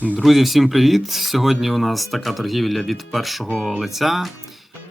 Друзі, всім привіт! Сьогодні у нас така торгівля від першого лиця.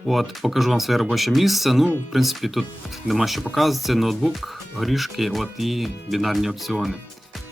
От, покажу вам своє робоче місце. Ну, в принципі, тут нема що показувати. Ноутбук, горішки от, і бінарні опціони.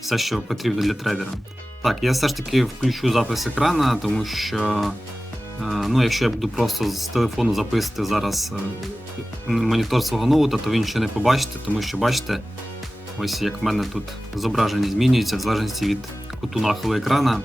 Все, що потрібно для трейдера. Так, я все ж таки включу запис екрана, тому що е, ну, якщо я буду просто з телефону записувати зараз е, монітор свого ноута, то ви нічого не побачите, тому що бачите, ось як в мене тут зображення змінюється в залежності від куту нахилу екрана,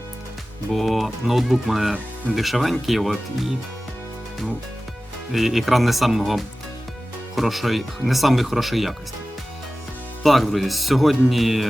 бо ноутбук мене дешевенький, от, і ну, екран не самого хорошої, не самої хорошої якості. Так, друзі, сьогодні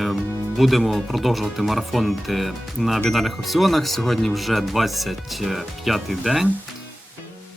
будемо продовжувати марафонити на бінарних опціонах. Сьогодні вже 25-й день.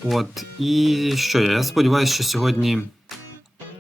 От, і що я? Я сподіваюся, що сьогодні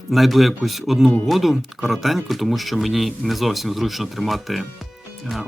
знайду якусь одну угоду коротеньку, тому що мені не зовсім зручно тримати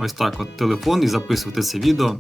ось так от телефон і записувати це відео.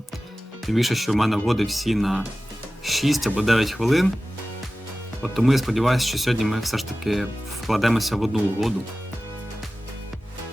Тим більше, що в мене угоди всі на 6 або 9 хвилин. От тому я сподіваюся, що сьогодні ми все ж таки вкладемося в одну угоду.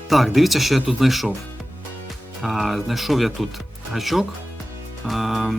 Так, дивіться, що я тут знайшов. А, знайшов я тут гачок. А,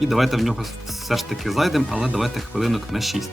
і давайте в нього все ж таки зайдемо, але давайте хвилинок на 6.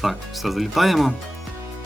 Так, все, залітаємо.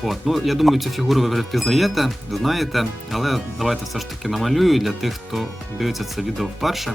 От, ну, я думаю, цю фігуру ви вже впізнаєте, знаєте, але давайте все ж таки намалюю для тих, хто дивиться це відео вперше.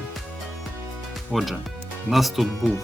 Отже, у нас тут був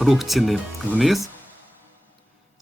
рух ціни вниз,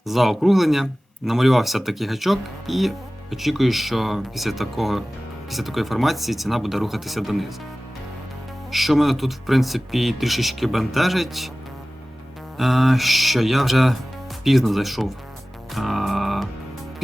заокруглення, намалювався такий гачок, і очікую, що після, такого, після такої формації ціна буде рухатися донизу. Що мене тут, в принципі, трішечки бентежить, е, що я вже пізно зайшов.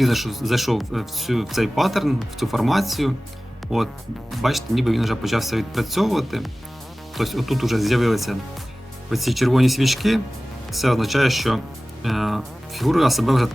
Е, Пізно що зайшов в, цю, в цей паттерн, в цю формацію. От, бачите, ніби він вже почався відпрацьовувати. Тобто отут вже з'явилися оці червоні свічки. Це означає, що е, фігура себе вже в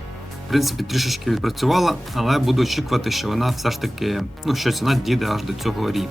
принципі трішечки відпрацювала, але буду очікувати, що вона все ж таки, ну, що ціна дійде аж до цього рівня.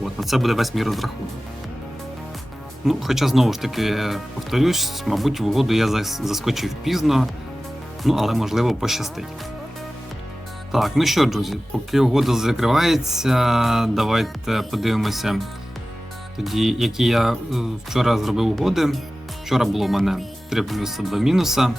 От, на це буде весь мій розрахунок. Ну, хоча знову ж таки, повторюсь, мабуть, в угоду я заскочив пізно, ну але можливо пощастить. Так, ну що, друзі, поки угода закривається, давайте подивимося тоді, які я е, вчора зробив угоди. Вчора було в мене 3 плюса, 2 мінуса.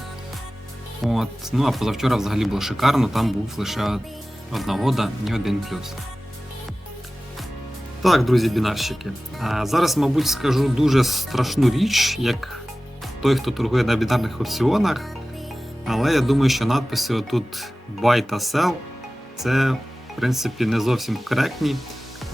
От, ну а позавчора взагалі було шикарно, там був лише одна угода і один плюс. Так, друзі, бінарщики. А зараз, мабуть, скажу дуже страшну річ, як той, хто торгує на бінарних опціонах. Але я думаю, що надписи отут buy та sell це, в принципі, не зовсім коректні,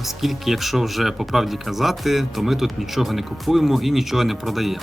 оскільки, якщо вже по правді казати, то ми тут нічого не купуємо і нічого не продаємо.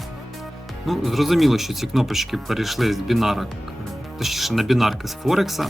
Ну, зрозуміло, що ці кнопочки перейшли з бінарок, е, точніше на бінарки з Форекса,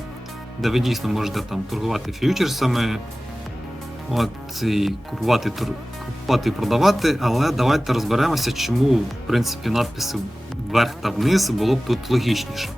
де ви дійсно можете там торгувати фьючерсами, от, і купувати, купувати і продавати, але давайте розберемося, чому в принципі надписи вверх та вниз було б тут логічніше.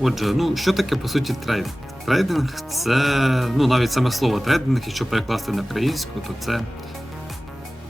Отже, ну що таке по суті трейдинг? Трейдинг це, ну навіть саме слово трейдинг, якщо перекласти на українську, то це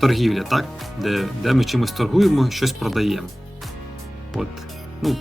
торгівля, так? Де, де ми чимось торгуємо, щось продаємо. От, ну,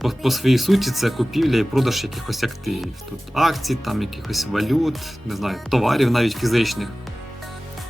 по, по своїй суті, це купівля і продаж якихось активів. Тут акцій, там якихось валют, не знаю, товарів навіть фізичних.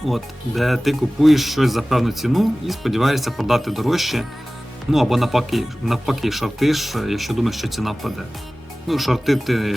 От, де ти купуєш щось за певну ціну і сподіваєшся продати дорожче. Ну або навпаки, навпаки, шортиш, якщо думаєш, що ціна впаде. Ну, шортити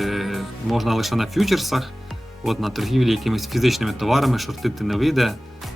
можна лише на фьючерсах, от на торгівлі якимись фізичними товарами шортити не вийде.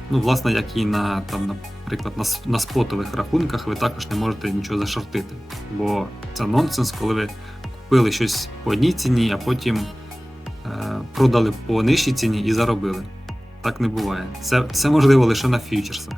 Ну, власне, як і на, там, наприклад, на, на спотових рахунках ви також не можете нічого зашортити. Бо це нонсенс, коли ви купили щось по одній ціні, а потім е, продали по нижчій ціні і заробили. Так не буває. Це, це можливо лише на фьючерсах.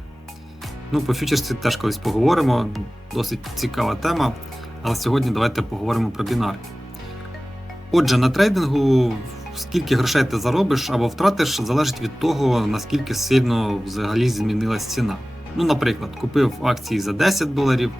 Ну, по фьючерсі теж колись поговоримо. Досить цікава тема. Але сьогодні давайте поговоримо про бінарки. Отже, на трейдингу скільки грошей ти заробиш або втратиш, залежить від того, наскільки сильно взагалі змінилась ціна. Ну, наприклад, купив акції за 10 доларів,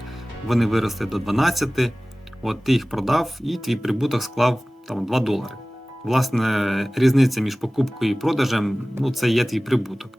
вони виросли до 12, от ти їх продав, і твій прибуток склав там 2 долари. Власне, різниця між покупкою і продажем ну, це є твій прибуток.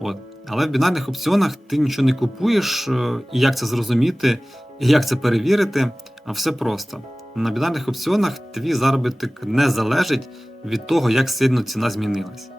От. Але в бінарних опціонах ти нічого не купуєш, е, і як це зрозуміти, і як це перевірити, а все просто. На бінарних опціонах твій заробіток не залежить від того, як сильно ціна змінилась.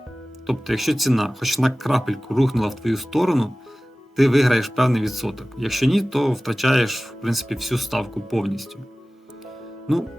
Тобто, якщо ціна хоч на крапельку рухнула в твою сторону, ти виграєш певний відсоток. Якщо ні, то втрачаєш в принципі всю ставку повністю. Ну,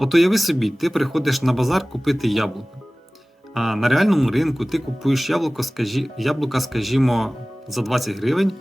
от уяви собі, ти приходиш на базар купити яблуко. А на реальному ринку ти купуєш яблуко, скажі, яблука, скажімо, за 20 гривень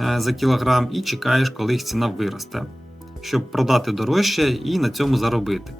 е, за кілограм і чекаєш, коли їх ціна виросте, щоб продати дорожче і на цьому заробити.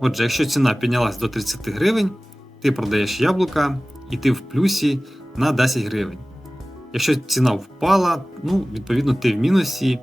Отже, якщо ціна піднялась до 30 гривень, ти продаєш яблука і ти в плюсі на 10 гривень. Якщо ціна впала, ну, відповідно, ти в мінусі,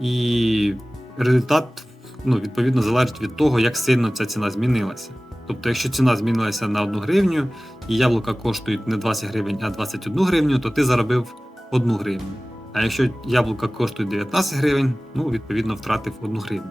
і результат ну, відповідно залежить від того, як сильно ця ціна змінилася. Тобто, якщо ціна змінилася на 1 гривню, і яблука коштують не 20 гривень, а 21 гривню, то ти заробив 1 гривню. А якщо яблука коштують 19 гривень, ну, відповідно, втратив 1 гривню.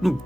Ну,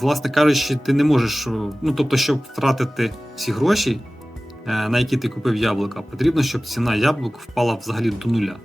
власне кажучи, ти не можеш, ну тобто, щоб втратити всі гроші, е, на які ти купив яблука, потрібно, щоб ціна яблук впала взагалі до нуля.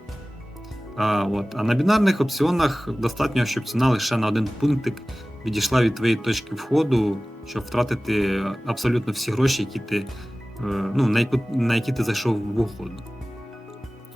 А, от. а на бінарних опціонах достатньо, щоб ціна лише на один пунктик відійшла від твоєї точки входу, щоб втратити абсолютно всі гроші, які ти, е, ну, на, яку, на які ти зайшов в угоду.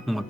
От.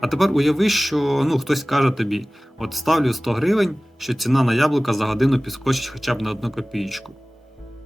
А тепер уяви, що ну, хтось каже тобі: от ставлю 100 гривень, що ціна на яблука за годину підскочить хоча б на одну копієчку.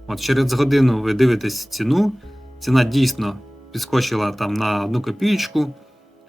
От через годину ви дивитесь ціну, ціна дійсно підскочила там на одну копієчку,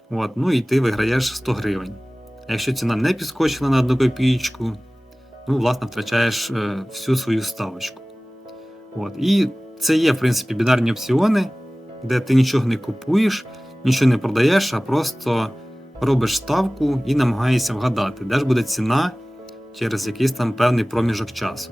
от, ну і ти виграєш 100 гривень. А якщо ціна не підскочила на одну копієчку, ну, власне, втрачаєш е, всю свою ставочку. От. І це є, в принципі, бінарні опціони, де ти нічого не купуєш, нічого не продаєш, а просто робиш ставку і намагаєшся вгадати, де ж буде ціна через якийсь там певний проміжок часу.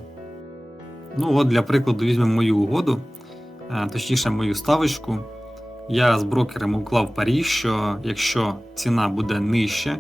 Ну, от для прикладу, візьмемо мою угоду, е, точніше, мою ставочку. Я з брокером уклав парі, що якщо ціна буде нижче,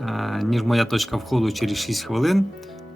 е, ніж моя точка входу через 6 хвилин,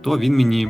то він мені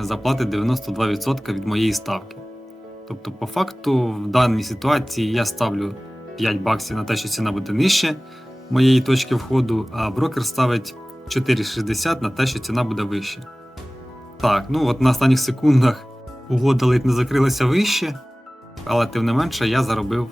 заплатить 92% від моєї ставки. Тобто, по факту, в даній ситуації я ставлю 5 баксів на те, що ціна буде нижче моєї точки входу, а брокер ставить 4,60 на те, що ціна буде вище. Так, ну от на останніх секундах угода ледь не закрилася вище, але тим не менше я заробив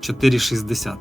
4,60.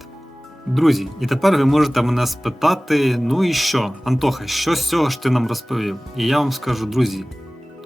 Друзі, і тепер ви можете мене спитати: ну і що, Антоха, що з цього ж ти нам розповів? І я вам скажу, друзі,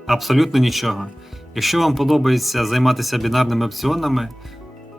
абсолютно нічого. Якщо вам подобається займатися бінарними опціонами,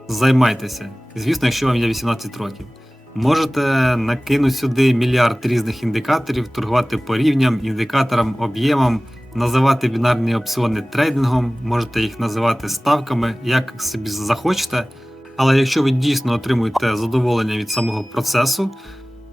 займайтеся. Звісно, якщо вам є 18 років. Можете накинути сюди мільярд різних індикаторів, торгувати по рівням, індикаторам, об'ємам, називати бінарні опціони трейдингом, можете їх називати ставками, як собі захочете. Але якщо ви дійсно отримуєте задоволення від самого процесу,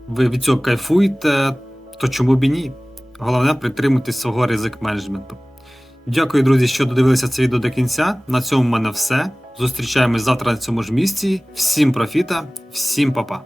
ви від цього кайфуєте, то чому б і ні? Головне притримуйтесь свого ризик менеджменту. Дякую, друзі, що додивилися це відео до кінця. На цьому в мене все. Зустрічаємось завтра на цьому ж місці. Всім профіта, всім па-па!